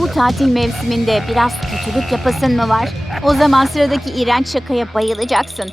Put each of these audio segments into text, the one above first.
Bu tatil mevsiminde biraz kötülük yapasın mı var? O zaman sıradaki iğrenç şakaya bayılacaksın.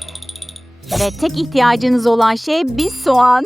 Ve tek ihtiyacınız olan şey bir soğan.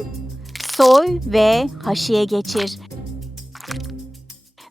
Soy ve haşiye geçir.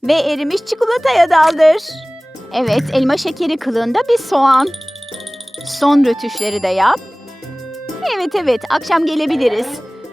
Ve erimiş çikolataya daldır. Evet, elma şekeri kılığında bir soğan. Son rötuşları da yap. Evet evet, akşam gelebiliriz.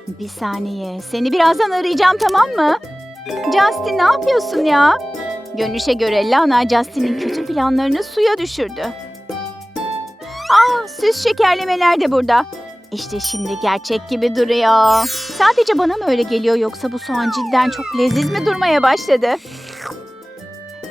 Bir saniye, seni birazdan arayacağım tamam mı? Justin ne yapıyorsun ya? Görünüşe göre Lana Justin'in kötü planlarını suya düşürdü. Ah, süs şekerlemeler de burada. İşte şimdi gerçek gibi duruyor. Sadece bana mı öyle geliyor yoksa bu soğan cidden çok leziz mi durmaya başladı?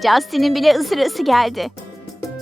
Justin'in bile ısırası geldi.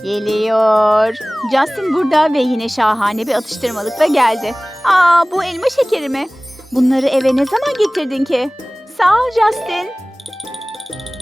Geliyor. Justin burada ve yine şahane bir atıştırmalıkla geldi. Aa bu elma şekeri mi? Bunları eve ne zaman getirdin ki? Sağ ol Justin.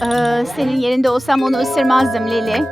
Ee, senin yerinde olsam onu ısırmazdım Lily.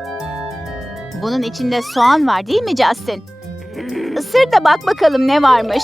Bunun içinde soğan var değil mi Justin? Isır da bak bakalım ne varmış.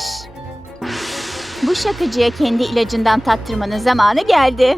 Bu şakacıya kendi ilacından tattırmanın zamanı geldi.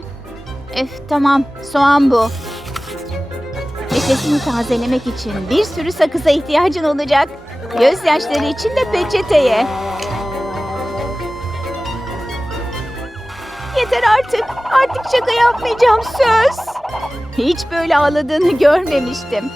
Öf tamam soğan bu. Nefesini tazelemek için bir sürü sakıza ihtiyacın olacak. Gözyaşları için de peçeteye. Yeter artık. Artık şaka yapmayacağım söz. Hiç böyle ağladığını görmemiştim.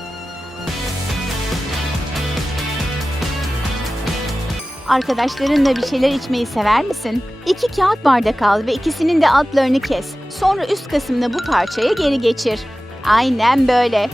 Arkadaşlarınla bir şeyler içmeyi sever misin? İki kağıt bardak al ve ikisinin de altlarını kes. Sonra üst kısmını bu parçaya geri geçir. Aynen böyle.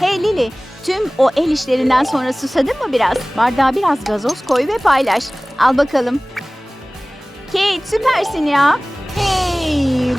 Hey Lily, tüm o el işlerinden sonra susadın mı biraz? Bardağa biraz gazoz koy ve paylaş. Al bakalım. Kate süpersin ya.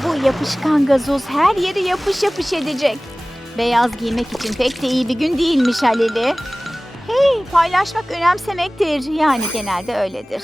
Bu yapışkan gazoz her yeri yapış yapış edecek. Beyaz giymek için pek de iyi bir gün değilmiş Halili. Hey, paylaşmak önemsemektir. Yani genelde öyledir.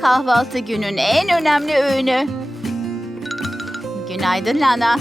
Kahvaltı günün en önemli öğünü. Günaydın Lana.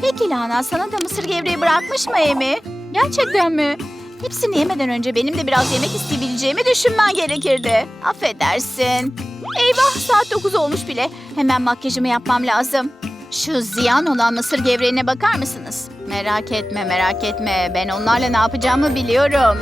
Peki Lana, sana da mısır gevreği bırakmış mı Amy? Gerçekten mi? Hepsini yemeden önce benim de biraz yemek isteyebileceğimi düşünmen gerekirdi. Affedersin. Eyvah saat 9 olmuş bile. Hemen makyajımı yapmam lazım. Şu ziyan olan mısır gevreğine bakar mısınız? Merak etme merak etme. Ben onlarla ne yapacağımı biliyorum.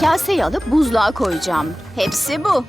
Kaseyi alıp buzluğa koyacağım. Hepsi bu.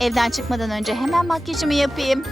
Evden çıkmadan önce hemen makyajımı yapayım.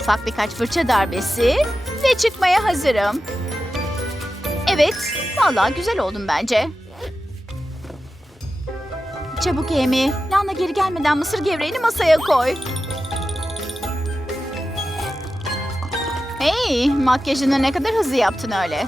Ufak birkaç fırça darbesi ve çıkmaya hazırım. Evet, vallahi güzel oldum bence. Çabuk Amy, Lana geri gelmeden mısır gevreğini masaya koy. Hey, makyajını ne kadar hızlı yaptın öyle.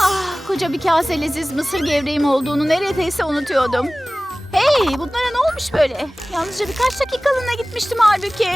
Ah, koca bir kase leziz mısır gevreğim olduğunu neredeyse unutuyordum. Hey, bunlara ne olmuş böyle? Yalnızca birkaç dakikalığına gitmiştim halbuki.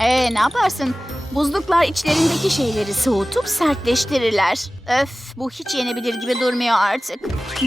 Ee, ne yaparsın? Buzluklar içlerindeki şeyleri soğutup sertleştirirler. Öf, bu hiç yenebilir gibi durmuyor artık.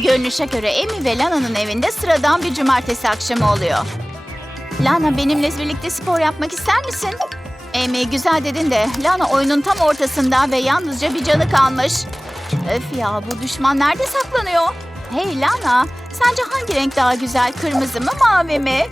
Görünüşe göre Amy ve Lana'nın evinde sıradan bir cumartesi akşamı oluyor. Lana benimle birlikte spor yapmak ister misin? Amy güzel dedin de Lana oyunun tam ortasında ve yalnızca bir canı kalmış. Öf ya bu düşman nerede saklanıyor? Hey Lana, sence hangi renk daha güzel? Kırmızı mı mavi mi?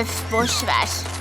Öf boş ver.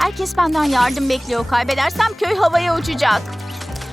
Herkes benden yardım bekliyor. Kaybedersem köy havaya uçacak.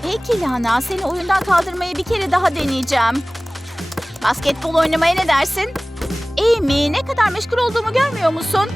Peki Lana, seni oyundan kaldırmayı bir kere daha deneyeceğim. Basketbol oynamaya ne dersin? Amy, ne kadar meşgul olduğumu görmüyor musun?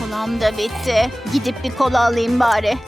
Kolam da bitti. Gidip bir kola alayım bari.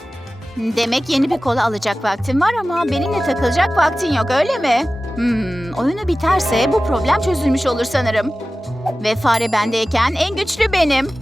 Demek yeni bir kola alacak vaktin var ama benimle takılacak vaktin yok öyle mi? Hmm, oyunu biterse bu problem çözülmüş olur sanırım. Ve fare bendeyken en güçlü benim.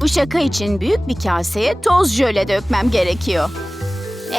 Bu şaka için büyük bir kaseye toz jöle dökmem gerekiyor.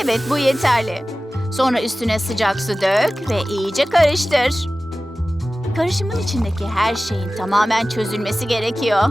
Evet bu yeterli. Sonra üstüne sıcak su dök ve iyice karıştır. Karışımın içindeki her şeyin tamamen çözülmesi gerekiyor.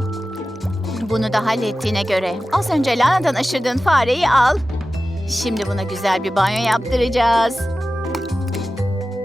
Bunu da hallettiğine göre az önce Lana'dan aşırdığın fareyi al. Şimdi buna güzel bir banyo yaptıracağız.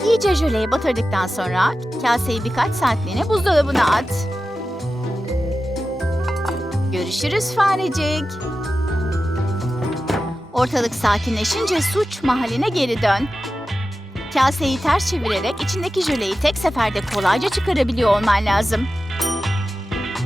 İyice jöleyi batırdıktan sonra kaseyi birkaç saatliğine buzdolabına at. Görüşürüz farecik. Ortalık sakinleşince suç mahalline geri dön. kaseyi ters çevirerek içindeki jöleyi tek seferde kolayca çıkarabiliyor olman lazım.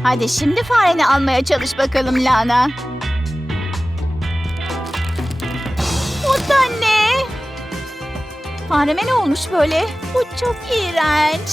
Hadi şimdi fareni almaya çalış bakalım Lana. O da ne? Fareme ne olmuş böyle? Bu çok iğrenç.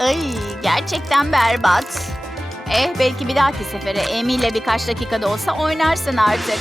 Ay, gerçekten berbat. Eh belki bir dahaki sefere Amy ile birkaç dakikada olsa oynarsın artık.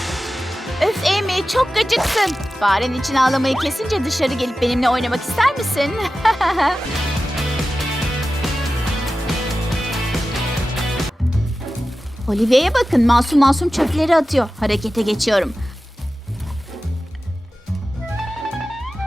Öf Amy çok gıcıksın. Faren için ağlamayı kesince dışarı gelip benimle oynamak ister misin? Olivia'ya bakın masum masum çöpleri atıyor. Harekete geçiyorum.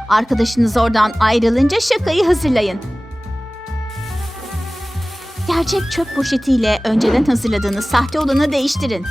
Arkadaşınız oradan ayrılınca şakayı hazırlayın. Gerçek çöp poşetiyle önceden hazırladığınız sahte olanı değiştirin.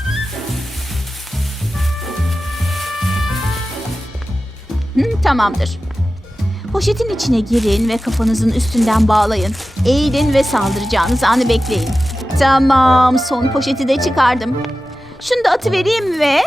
Hı, tamamdır. Poşetin içine girin ve kafanızın üstünden bağlayın. Eğilin ve saldıracağınız anı bekleyin. Tamam, son poşeti de çıkardım. Şunu da atıvereyim ve...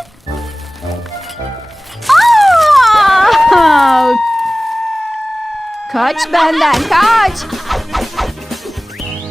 Aa! Kaç benden, kaç!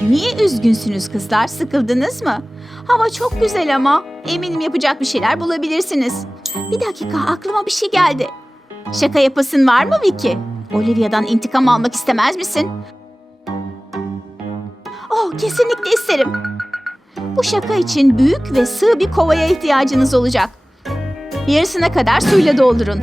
Niye üzgünsünüz kızlar? Sıkıldınız mı? Hava çok güzel ama. Eminim yapacak bir şeyler bulabilirsiniz. Bir dakika aklıma bir şey geldi. Şaka yapasın var mı Vicky? Olivia'dan intikam almak istemez misin? Oh kesinlikle isterim. Bu şaka için büyük ve sığ bir kovaya ihtiyacınız olacak. Yarısına kadar suyla doldurun.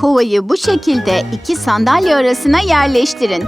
Kovayı bu şekilde iki sandalye arasına yerleştirin.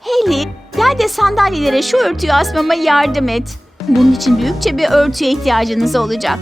Haley, gel de sandalyelere şu örtüyü asmama yardım et. Bunun için büyükçe bir örtüye ihtiyacınız olacak.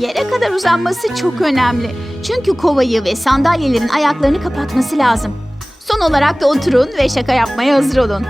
Yere kadar uzanması çok önemli. Çünkü kovayı ve sandalyelerin ayaklarını kapatması lazım. Son olarak da oturun ve şaka yapmaya hazır olun.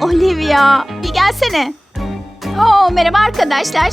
Olivia, bir gelsene. Oo, merhaba arkadaşlar.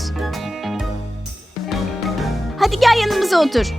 Hadi gel yanımıza otur.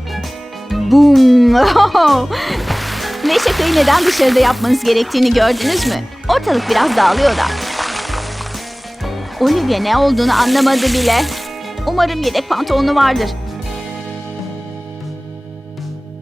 Boom. Ve şakayı neden dışarıda yapmanız gerektiğini gördünüz mü? Ortalık biraz dağılıyor da. Olivia ne olduğunu anlamadı bile. Umarım yedek pantolonu vardır.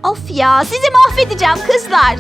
Of ya sizi mahvedeceğim kızlar.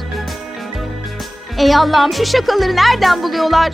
Ey Allah'ım şu şakaları nereden buluyorlar?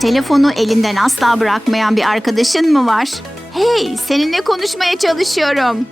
Telefonu elinden asla bırakmayan bir arkadaşın mı var? Hey, seninle konuşmaya çalışıyorum.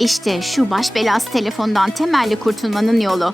İşte şu baş belası telefondan temelli kurtulmanın yolu.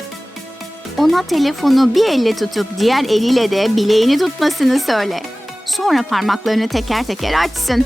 Ona telefonu bir elle tutup diğer eliyle de bileğini tutmasını söyle. Sonra parmaklarını teker teker açsın.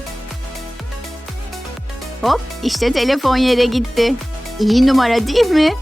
Hop, işte telefon yere gitti. İyi numara değil mi?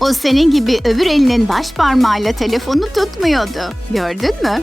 O senin gibi öbür elinin baş parmağıyla telefonu tutmuyordu. Gördün mü?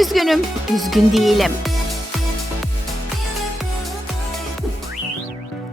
Üzgünüm, üzgün değilim.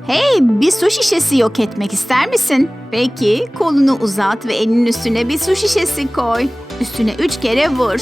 Hey, bir su şişesi yok etmek ister misin? Peki, kolunu uzat ve elinin üstüne bir su şişesi koy. Üstüne üç kere vur.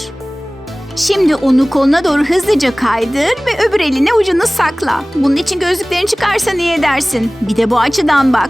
Şimdi onu koluna doğru hızlıca kaydır ve öbür eline ucunu sakla. Bunun için gözlüklerini çıkarsan iyi edersin. Bir de bu açıdan bak.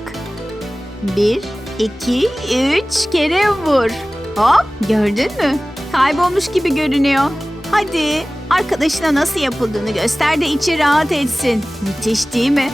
Bir, iki, üç kere vur. Hop, gördün mü? Kaybolmuş gibi görünüyor. Hadi, arkadaşına nasıl yapıldığını göster de içi rahat etsin. Müthiş değil mi?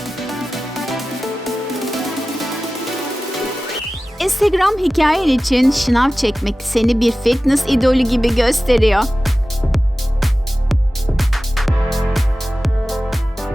Instagram hikayen için şınav çekmek seni bir fitness idolü gibi gösteriyor.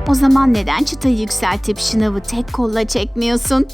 O zaman neden çıtayı yükseltip şınavı tek kolla çekmiyorsun?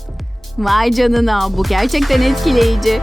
Vay canına bu gerçekten etkileyici.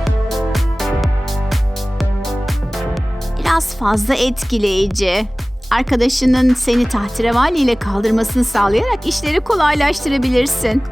Biraz fazla etkileyici. Arkadaşının seni tahterevali ile kaldırmasını sağlayarak işleri kolaylaştırabilirsin.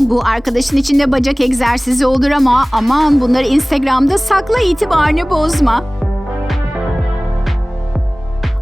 Bu arkadaşın içinde bacak egzersizi olur ama aman bunları Instagram'da sakla itibarını bozma.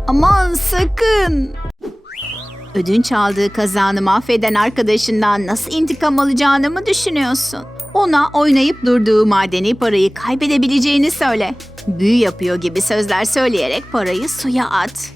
Aman sakın. Ödünç aldığı kazanı mahveden arkadaşından nasıl intikam alacağını mı düşünüyorsun? Ona oynayıp durduğu madeni parayı kaybedebileceğini söyle. Büyü yapıyor gibi sözler söyleyerek parayı suya at.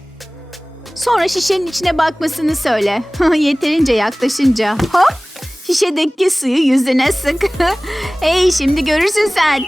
Sonra şişenin içine bakmasını söyle. Yeterince yaklaşınca hop şişedeki suyu yüzüne sık. hey şimdi görürsün sen.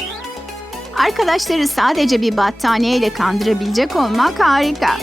Arkadaşları sadece bir battaniyeyle kandırabilecek olmak harika.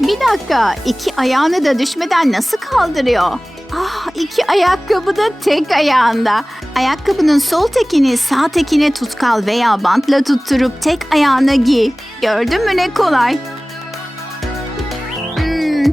Bir dakika, iki ayağını da düşmeden nasıl kaldırıyor? Ah, iki ayakkabı da tek ayağında. Ayakkabının sol tekini sağ tekine tutkal veya bantla tutturup tek ayağına giy. Gördün mü ne kolay?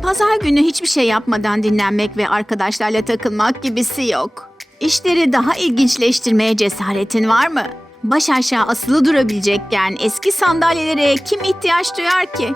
Pazar günü hiçbir şey yapmadan dinlenmek ve arkadaşlarla takılmak gibisi yok. İşleri daha ilginçleştirmeye cesaretin var mı? Baş aşağı asılı durabilecekken eski sandalyelere kim ihtiyaç duyar ki?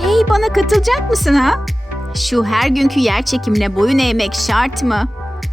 Hey bana katılacak mısın ha? Şu her günkü yer çekimine boyun eğmek şart mı?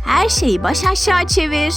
Her şeyi baş aşağı çevir.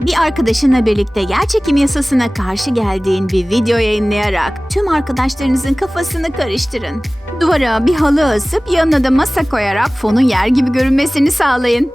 Bir arkadaşınla birlikte yer çekim yasasına karşı geldiğin bir video yayınlayarak tüm arkadaşlarınızın kafasını karıştırın. Duvara bir halı asıp yanına da masa koyarak fonun yer gibi görünmesini sağlayın.